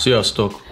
Sziasztok!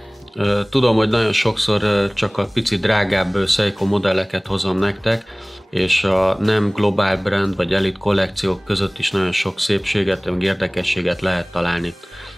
Tudom, hogy nagyon sokszor csak a pici drágább Seiko modelleket hozom nektek, és a nem globál brand vagy elit kollekciók között is nagyon sok szépséget, meg érdekességet lehet találni.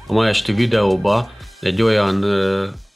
A ma esti videóba egy olyan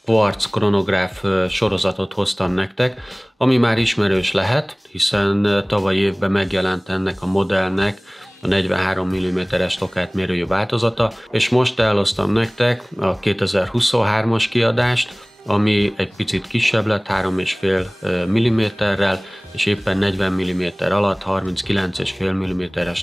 kvarc kronográf sorozatot hoztam nektek, ami már ismerős lehet, hiszen tavaly évben megjelent ennek a modellnek a 43 mm-es tokátmérőjű változata, és most elosztam nektek a 2023-as kiadást, ami egy picit kisebb lett, 3,5 mm-rel, és éppen 40 mm alatt 39,5 mm-es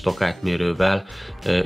tokátmérővel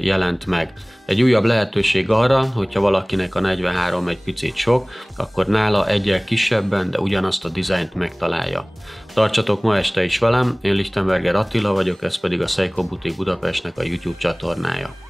jelent meg. Egy újabb lehetőség arra, hogyha valakinek a 43 egy picit sok, akkor nála egyel kisebben, de ugyanazt a dizájnt megtalálja. Tartsatok ma este is velem, én Lichtenberger Attila vagyok, ez pedig a Seiko Boutique Budapestnek a YouTube csatornája.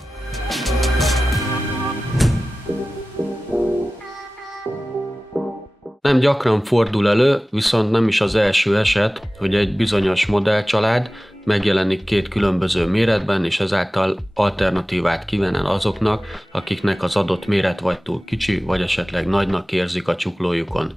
Nem gyakran fordul elő, viszont nem is az első eset, hogy egy bizonyos modellcsalád megjelenik két különböző méretben, és ezáltal alternatívát kívánál azoknak, akiknek az adott méret vagy túl kicsi, vagy esetleg nagynak érzik a csuklójukon.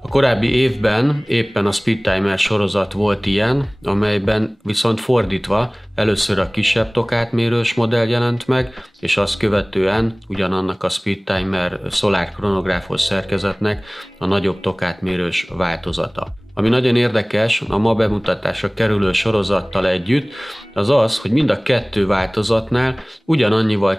A korábbi évben éppen a Speedtimer sorozat volt ilyen, amelyben viszont fordítva először a kisebb tokátmérős modell jelent meg, és azt követően ugyanannak a Speedtimer szolár kronográfos szerkezetnek a nagyobb tokátmérős változata. Ami nagyon érdekes a ma bemutatásra kerülő sorozattal együtt, az az, hogy mind a kettő változatnál ugyanannyival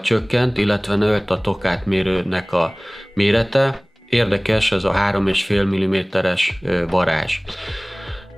csökkent, illetve nőtt a tokátmérőnek a mérete, Érdekes ez a 3,5 mm-es varázs.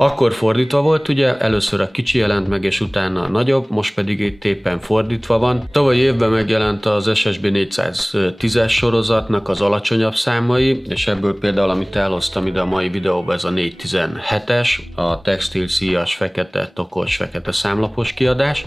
Akkor fordítva volt, ugye, először a kicsi jelent meg, és utána a nagyobb, most pedig itt éppen fordítva van. Tavaly évben megjelent az SSB 410-es sorozatnak az alacsonyabb számai, és ebből például, amit elhoztam ide a mai videóban, ez a 417-es, a textil szíjas, fekete, tokos, fekete számlapos kiadás,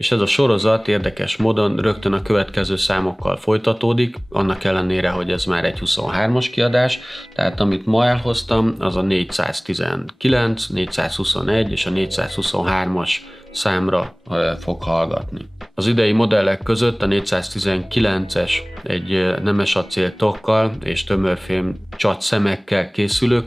és ez a sorozat érdekes módon rögtön a következő számokkal folytatódik, annak ellenére, hogy ez már egy 23-as kiadás, tehát amit ma elhoztam, az a 419, 421 és a 423-as számra fog hallgatni. Az idei modellek között a 419-es egy nemes acél tokkal és tömörfém csat szemekkel készülő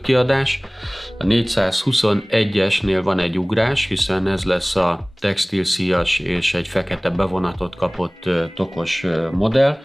kiadás. A 421-esnél van egy ugrás, hiszen ez lesz a textilszíjas és egy fekete bevonatot kapott tokos modell,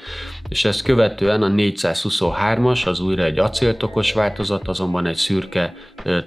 és ezt követően a 423-as, az újra egy acéltokos változat, azonban egy szürke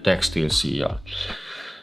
textilszíjjal.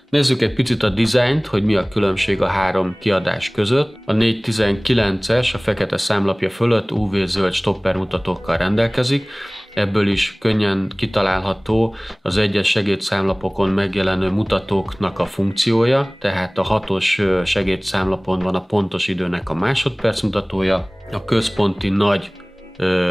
Nézzük egy picit a dizájnt, hogy mi a különbség a három kiadás között. A 419-es a fekete számlapja fölött UV-zöld stopper mutatókkal rendelkezik, ebből is könnyen kitalálható az egyes segédszámlapokon megjelenő mutatóknak a funkciója, tehát a hatos segédszámlapon van a pontos időnek a másodperc mutatója, a központi nagy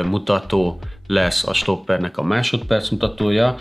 mutató lesz a stoppernek a másodperc mutatója,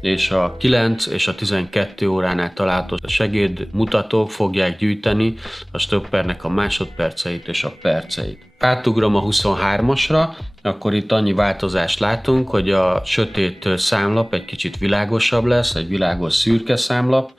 és a 9 és a 12 óránál található segédmutatók fogják gyűjteni a stoppernek a másodperceit és a perceit. Átugrom a 23-asra, akkor itt annyi változást látunk, hogy a sötét számlap egy kicsit világosabb lesz, egy világos szürke számlap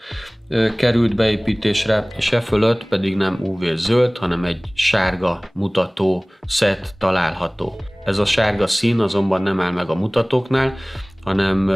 került beépítésre, és e fölött pedig nem UV zöld, hanem egy sárga mutató szett található. Ez a sárga szín azonban nem áll meg a mutatóknál, hanem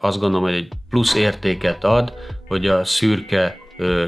azt gondolom, hogy egy plusz értéket ad, hogy a szürke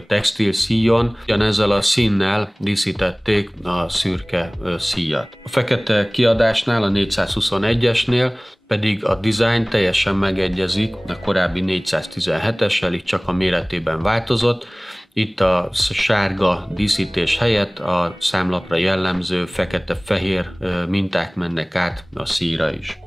textil szíjon, ugyanezzel a színnel díszítették a szürke szíjat. A fekete kiadásnál, a 421-esnél pedig a design teljesen megegyezik a korábbi 417-essel, itt csak a méretében változott, itt a sárga díszítés helyett a számlapra jellemző fekete-fehér minták mennek át a szíra is.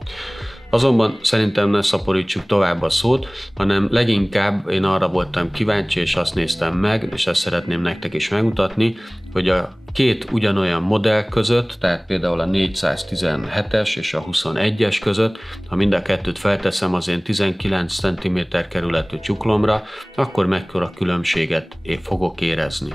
Azonban szerintem ne szaporítsuk tovább a szót, hanem leginkább én arra voltam kíváncsi, és azt néztem meg, és ezt szeretném nektek is megmutatni, hogy a két ugyanolyan modell között, tehát például a 417-es és a 21-es között, ha mind a kettőt felteszem az én 19 cm kerületű csuklomra, akkor mekkora különbséget én fogok érezni.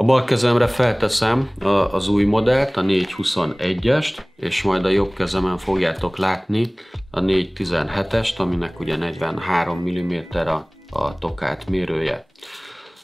A bal kezemre felteszem az új modellt, a 421-est, és majd a jobb kezemen fogjátok látni a 417-est, aminek ugye 43 mm a, a tokát mérője.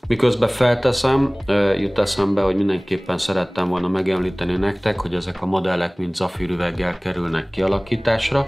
Miközben felteszem, jut eszembe, hogy mindenképpen szerettem volna megemlíteni nektek, hogy ezek a modellek mind zafírüveggel kerülnek kialakításra,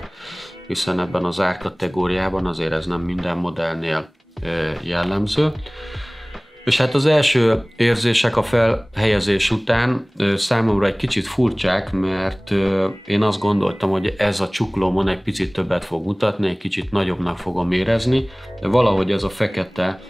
hiszen ebben az árkategóriában azért ez nem minden modellnél jellemző. És hát az első érzések a felhelyezés után számomra egy kicsit furcsák, mert én azt gondoltam, hogy ez a csuklómon egy picit többet fog mutatni, egy kicsit nagyobbnak fogom érezni, de valahogy ez a fekete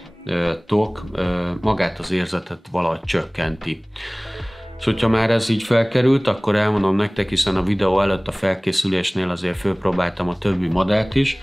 tok magát az érzetet valahogy csökkenti. És hogyha már ez így felkerült, akkor elmondom nektek, hiszen a videó előtt a felkészülésnél azért fölpróbáltam a többi modellt is,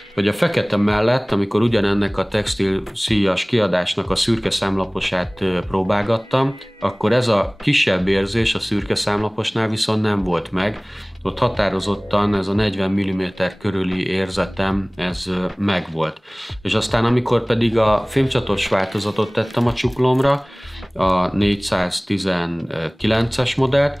hogy a fekete mellett, amikor ugyanennek a textil szíjas kiadásnak a szürke számlaposát próbálgattam, akkor ez a kisebb érzés a szürke számlaposnál viszont nem volt meg, ott határozottan ez a 40 mm körüli érzetem, ez megvolt. És aztán amikor pedig a fémcsatos változatot tettem a csuklomra, a 419-es modellt,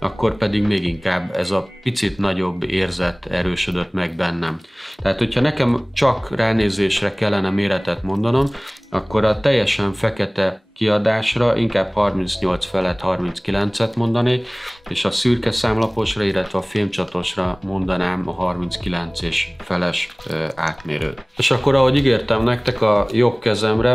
akkor pedig még inkább ez a picit nagyobb érzet erősödött meg bennem. Tehát, hogyha nekem csak ránézésre kellene méretet mondanom, akkor a teljesen fekete kiadásra inkább 38 felett 39-et mondanék, és a szürke számlaposra, illetve a filmcsatosra mondanám a 39 és feles átmérőt. És akkor ahogy ígértem nektek a jobb kezemre,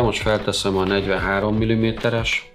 most felteszem a 43 mm-es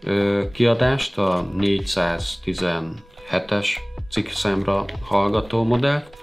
kiadást, a 417-es cikkszámra hallgató modellt,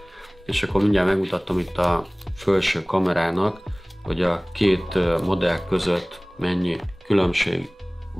és akkor mindjárt megmutattam itt a felső kamerának, hogy a két modell között mennyi különbség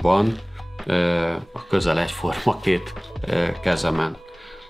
van a közel egyforma két kezemen.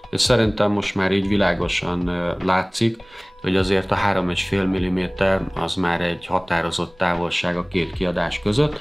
És szerintem most már így világosan látszik, hogy azért a 3,5 mm az már egy határozott távolság a két kiadás között,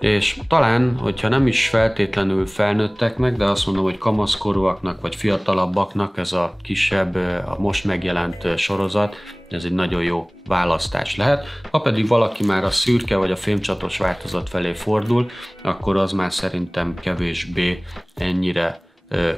és talán, hogyha nem is feltétlenül felnőtteknek, de azt mondom, hogy kamaszkorúaknak vagy fiatalabbaknak ez a kisebb, a most megjelent sorozat, ez egy nagyon jó választás lehet. Ha pedig valaki már a szürke vagy a fémcsatos változat felé fordul, akkor az már szerintem kevésbé ennyire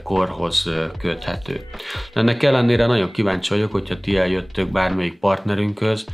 korhoz köthető. Ennek ellenére nagyon kíváncsi vagyok, hogyha ti eljöttök bármelyik partnerünkhöz,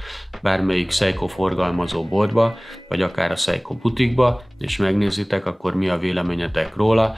bármelyik Seiko forgalmazó boltba, vagy akár a Seiko butikba, és megnézitek, akkor mi a véleményetek róla.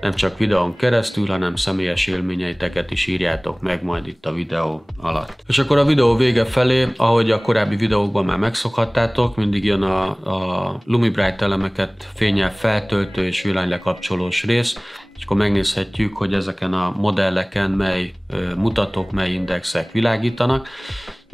Nem csak videón keresztül, hanem személyes élményeiteket is írjátok meg majd itt a videó alatt. És akkor a videó vége felé, ahogy a korábbi videókban már megszokhattátok, mindig jön a, a Lumibright elemeket fényel feltöltő és villanylekapcsolós rész, és akkor megnézhetjük, hogy ezeken a modelleken mely mutatók, mely indexek világítanak.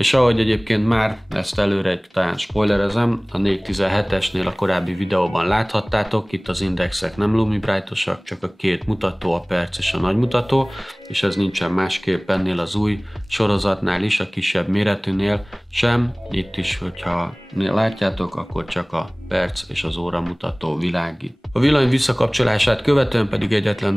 És ahogy egyébként már ezt előre egy talán spoilerezem, a 417-esnél a korábbi videóban láthattátok, itt az indexek nem lumibrightosak, csak a két mutató, a perc és a nagy mutató, és ez nincsen másképp ennél az új sorozatnál is, a kisebb méretűnél sem. Itt is, hogyha látjátok, akkor csak a perc és az óra mutató világít. A villany visszakapcsolását követően pedig egyetlen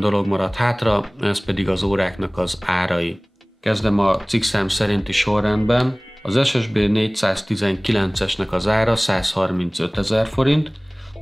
dolog maradt hátra, ez pedig az óráknak az árai. Kezdem a cikkszám szerinti sorrendben. Az SSB 419-esnek az ára 135 ezer forint,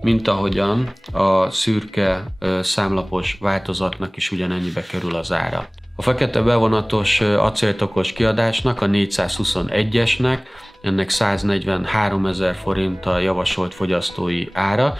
mint ahogyan a szürke számlapos változatnak is ugyanennyibe kerül az ára. A fekete bevonatos acéltokos kiadásnak, a 421-esnek, ennek 143 ezer forint a javasolt fogyasztói ára,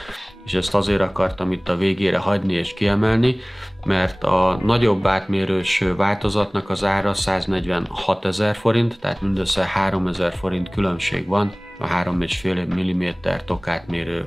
és ezt azért akartam itt a végére hagyni és kiemelni, mert a nagyobb átmérős változatnak az ára 146 ezer forint, tehát mindössze 3 ezer forint különbség van a 3,5 mm tokátmérő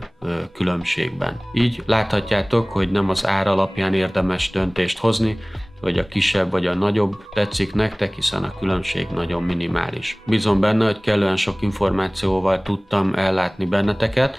különbségben. Így láthatjátok, hogy nem az ár alapján érdemes döntést hozni, hogy a kisebb vagy a nagyobb tetszik nektek, hiszen a különbség nagyon minimális. Bízom benne, hogy kellően sok információval tudtam ellátni benneteket,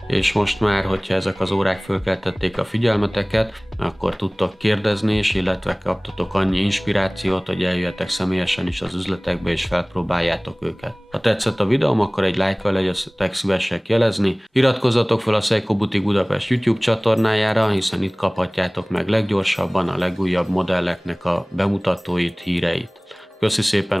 és most már, hogyha ezek az órák fölkeltették a figyelmeteket, akkor tudtok kérdezni is, illetve kaptatok annyi inspirációt, hogy eljöhetek személyesen is az üzletekbe és felpróbáljátok őket. Ha tetszett a videóm, akkor egy lájkkal legyetek szívesek jelezni. Iratkozzatok fel a Seiko Butik Budapest YouTube csatornájára, hiszen itt kaphatjátok meg leggyorsabban a legújabb modelleknek a bemutatóit, híreit. Köszi szépen,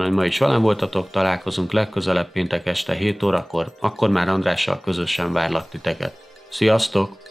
hogy ma is velem voltatok, találkozunk legközelebb péntek este 7 órakor, akkor már Andrással közösen várlak titeket. Sziasztok!